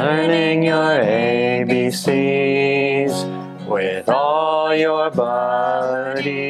your ABCs with all your buddies.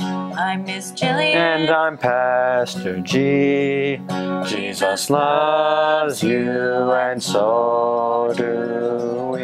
I'm Miss Jillian. And I'm Pastor G. Jesus loves you, and so do we.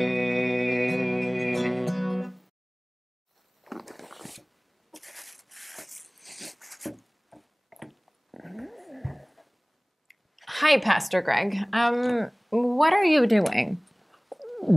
Hi, Pastor Greg. Um, what are you doing?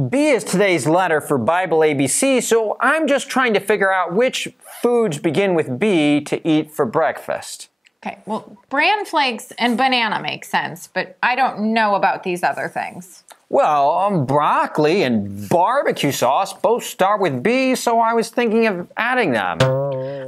B is today's letter for Bible ABC, so I'm just trying to figure out which foods begin with B to eat for breakfast. Okay, well, bran flakes and banana make sense, but I don't know about these other things. Well, um, broccoli and barbecue sauce both start with B, so I was thinking of adding them.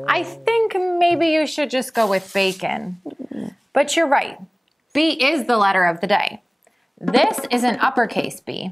I think maybe you should just go with bacon. But you're right. B is the letter of the day. This is an uppercase B,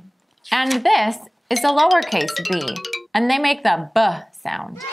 and this is a lowercase b, and they make the b sound.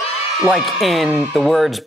Like in the words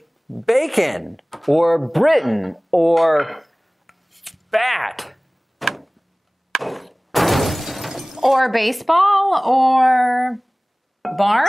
bacon, or Britain, or bat. Or baseball, or barn?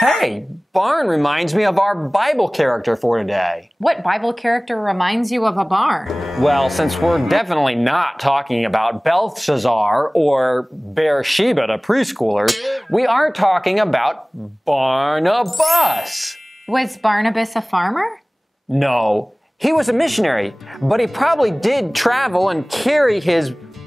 Hey, barn reminds me of our Bible character for today. What Bible character reminds you of a barn? Well, since we're definitely not talking about Belshazzar or Beersheba to preschoolers, we are talking about Barnabas. Was Barnabas a farmer? No, he was a missionary, but he probably did travel and carry his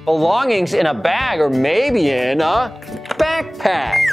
belongings in a bag or maybe in a backpack.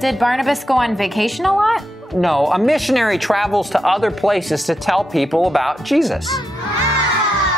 Did Barnabas go on vacation a lot? No, a missionary travels to other places to tell people about Jesus.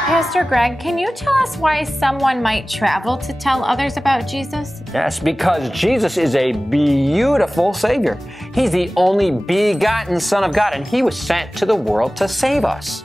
Pastor Greg, can you tell us why someone might travel to tell others about Jesus? Yes, because Jesus is a beautiful Savior. He's the only begotten Son of God, and He was sent to the world to save us.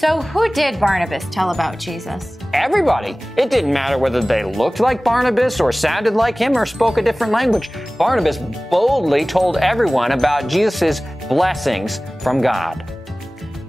So, who did Barnabas tell about Jesus? Everybody. It didn't matter whether they looked like Barnabas or sounded like him or spoke a different language. Barnabas boldly told everyone about Jesus' blessings from God.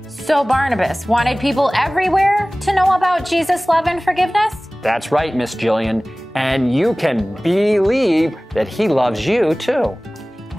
So, Barnabas wanted people everywhere to know about Jesus' love and forgiveness? That's right, Miss Jillian. And you can believe that he loves you too.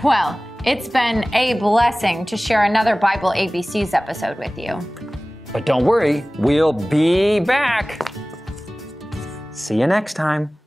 Well, it's been a blessing to share another Bible ABCs episode with you. But don't worry, we'll be back. See you next time.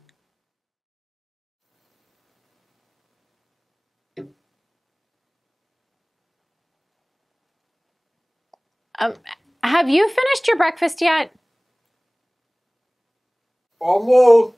Um, have you finished your breakfast yet? Almost.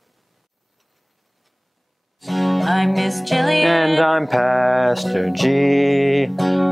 I'm Miss Jillian. And I'm Pastor G.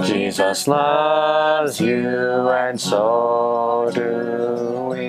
Jesus loves you, and so do we.